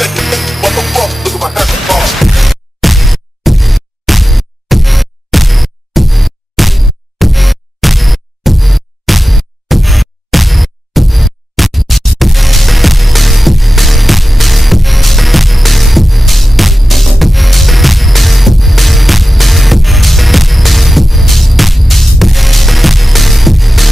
Thank you.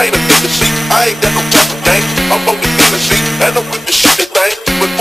ain't a nigga see. I ain't got no fucking gang. I'm on the energy, and I'm with the shit that thing.